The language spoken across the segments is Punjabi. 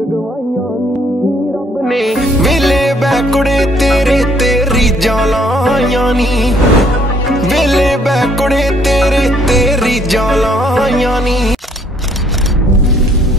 ਗਵਾਈਆਂ ਨੀ ਰੱਬ ਨੇ। ਵੇਲੇ ਬੈਕੜੇ ਤੇਰੇ ਤੇਰੀ ਜਾਲਾਂ ਨੀ। ਵੇਲੇ ਬੈਕੜੇ ਤੇਰੇ ਤੇਰੀ ਜਾਲਾਂ ਨੀ।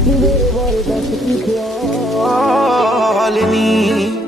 ਮੇਰੇ ਬਾਰੇ ਦੱਸ ਕੀ ਖਿਆਲ ਨੀ।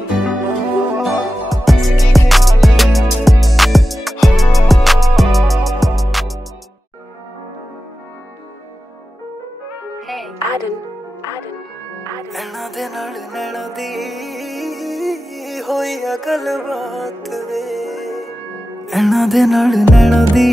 ਨਾਲ ਨੈਣਾ ਦੀ ਹੋਈ ਆ ਗੱਲਬਾਤ ਵੇ। ਨੈਣਾ ਦੇ ਨਾਲ ਨੈਣਾ ਦੀ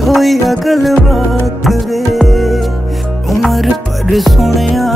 ਹੋਈ ਆ ਗੱਲਬਾਤ ਵੇ। ਉਮਰ ਪਰ ਸੋਹਣਿਆ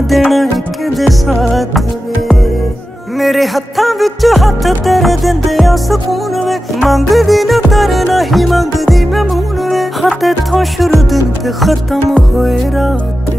ਦੇਣਾ ਕਿਹਦੇ ਸਾਥ ਵੇ। ਮੇਰੇ ਹੱਥਾਂ ਵਿੱਚ ਹੱਥ ਤੇਰੇ ਦਿੰਦੇ ਆ ਸਕੂਨ ਵੇ। ਮੰਗਦੀ ਨਾ ਤੇਰੇ ਨਹੀਂ, ਮੰਗਦੀ ਮੈਂ ਮੂਨ ਵੇ। ਹੱਥ ਤੋਂ ਸ਼ੁਰੂ ਦਿਨ ਤੇ ਖਤਮ ਹੋਏ ਰਾਤ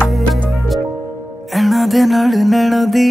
ਦੇ ਨਾਲ ਨੈਣਾ ਦੀ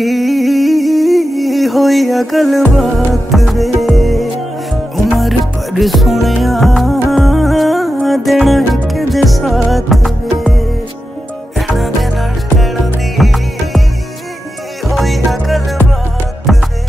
ਹੋਈ ਆ ਗੱਲਬਾਤ ਵੇ। ਉਮਰ ਪਰ ਸੋਹਣਿਆ ਦੇਣਾ ਕਿਹਦੇ ਦੇ ਨਾਲ ਦੀ ਹੋਈ ਆ ਗੱਲਬਾਤ ਵੇ।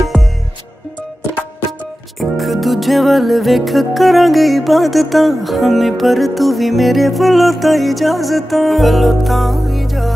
ਦੂਜੇ ਵੱਲ ਵੇਖ ਕਰਾਂਗੇ ਇਬਾਦਤਾਂ। ਹਮੇ ਪਰ ਤੂੰ ਵੀ ਮੇਰੇ ਵੱਲੋਂ ਤਾਂ ਇਜਾਜ਼ਤਾਂ। ਵੱਲੋਂ ਤਾਂ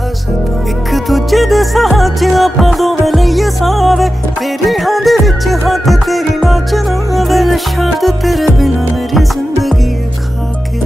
ਇੱਕ ਦੂਜੇ ਦੇ ਸਾਹ 'ਚ ਆਪਾਂ ਦੋਵੇਂ ਲਈਏ ਸਾਵੇ। ਤੇਰੀ ਹਾਂ ਦੇ ਵਿੱਚ ਹਾਂ ਤੇ ਤੇਰੀ ਨਾਚਣਾ ਵੇ ਸ਼ਾਦ ਤੇਰੇ ਬਿਨਾ ਮੇਰੀ ਜ਼ਿੰਦਗੀ ਖਾ ਕੇ।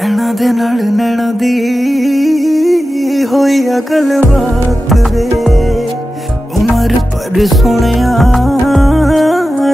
ਐਣਾ ਦੇ ਨਾਲ ਨੈਣਾ ਦੀ ਹੋਈ ਆ ਗੱਲਬਾਤ ਵੇ। ਉਮਰ ਪਰ ਸੋਹਣਿਆ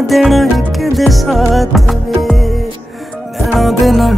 ਦੇਣਾ ਕਿਹਦੇ ਸਾਥ ਵੇ। ਨੈਣਾ ਦੇ ਨਾਲ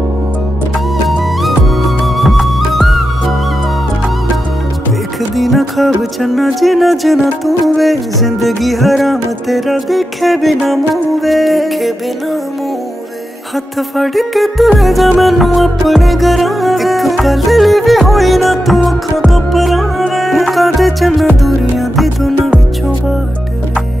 ਵੇਖਦੀ ਨਾ ਖਾਬ ਚੰਨਾ ਜਿਨਾ ਜਨਾ ਤੂੰ ਵੇ। ਜ਼ਿੰਦਗੀ ਹਰਾਮ ਤੇਰਾ ਦੇਖੇ ਬਿਨਾ ਮੂੰਹ ਵੇ। ਦੇਖੇ ਬਿਨਾ ਮੂੰਹ ਵੇ। ਹੱਥ ਫੜ ਕੇ ਤੂੰ ਲੈ ਜਾ ਮੈਨੂੰ ਆਪਣੇ ਘਰਾਂ ਇੱਕ ਪਲ ਲਈ ਵੀ ਹੋਈ ਨਾ ਤੂੰ ਅੱਖਾਂ ਤੋਂ ਪਰਾਂ ਵੇ। ਮੁਕਾ ਦੇ ਚੰਨਾ ਦੂਰੀਆਂ ਦੀ ਦੋਨਾਂ ਵਿੱਚੋਂ ਬਾਟ ਵੇ।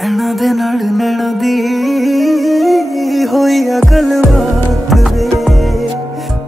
ਐਣਾ ਦੇ ਨਾਲ ਨੈਣਾ ਦੀ ਹੋਈ ਆ ਗੱਲਬਾਤ ਵੇ।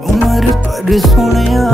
ਉਮਰ ਪਰ ਸੋਹਣਿਆ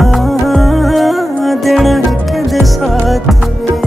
ਦੇਣਾ ਕਿਹਦੇ ਸਾਥ ਵੇ। ਨੈਣਾ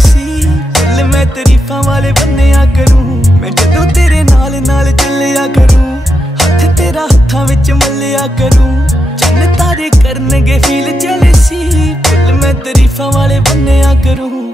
ਮੈਂ ਤਾਰੀਫਾਂ ਵਾਲੇ ਬੰਨਿਆ ਕਰੂੰ। ਮੈਂ ਜਦੋਂ ਤੇਰੇ ਨਾਲ ਨਾਲ ਚੱਲਿਆ ਕਰੂੰ। ਹੱਥ ਤੇਰਾ ਹੱਥਾਂ ਵਿੱਚ ਮੱਲਿਆ ਕਰੂੰ। ਚੰਨ ਤਾਰੇ ਕਰਨਗੇ ਫੀਲ ਜੈਲਸੀ ਫੁੱਲ ਮੈਂ ਤਾਰੀਫਾਂ ਵਾਲੇ ਬੰਨਿਆ ਕਰੂੰ।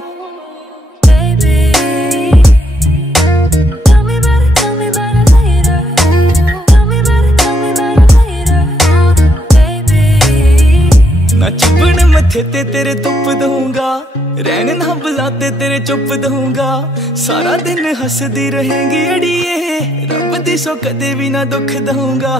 ਮੱਥੇ ਤੇ ਤੇਰੇ ਤੁੱਪ ਦਊਂਗਾ, ਰਹਿਣ ਨਾ ਬੁਲਾਤੇ ਤੇਰੇ ਚੁੱਪ ਦਊਂਗਾ। ਸਾਰਾ ਦਿਨ ਹੱਸਦੀ ਰਹੇਂਗੀ ਅੜੀਏ, ਰੱਬ ਦੀ ਸੋ ਕਦੇ ਵੀ ਨਾ ਦੁੱਖ ਦਊਂਗਾ।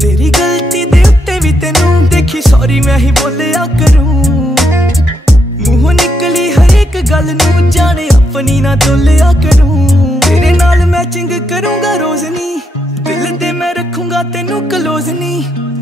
ਤੇਰੀ ਗਲਤੀ ਦੇ ਉੱਤੇ ਵੀ ਤੈਨੂੰ ਦੇਖੀ ਸੌਰੀ ਮੈਂ ਹੀ ਬੋਲਿਆ ਕਰੂੰ। ਮੂੰਹੋਂ ਨਿਕਲੀ ਹਰ ਇੱਕ ਗੱਲ ਨੂੰ ਜਾਣੇ, ਆਪਣੀ ਨਾ ਤੋਲਿਆ ਕਰ।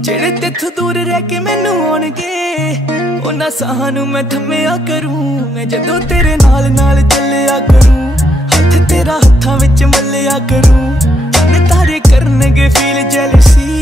ਜਿਹੜੇ ਤੇਥੋਂ ਦੂਰ ਰਹਿ ਕੇ ਮੈਨੂੰ ਆਉਣਗੇ, ਉਹਨਾਂ ਸਾਹਾਂ ਨੂੰ ਮੈਂ ਥੰਮਿਆ ਕਰੂੰ। ਮੈਂ ਜਦੋਂ ਤੇਰੇ ਨਾਲ ਨਾਲ ਚੱਲਿਆ ਕਰੂੰ, ਹੱਥ ਤੇਰਾ ਹੱਥਾਂ ਵਿੱਚ ਮੱਲਿਆ ਕਰੂੰ। ਤਾਰੇ ਕਰਨਗੇ ਫੀਲ ਜੈਲਸੀ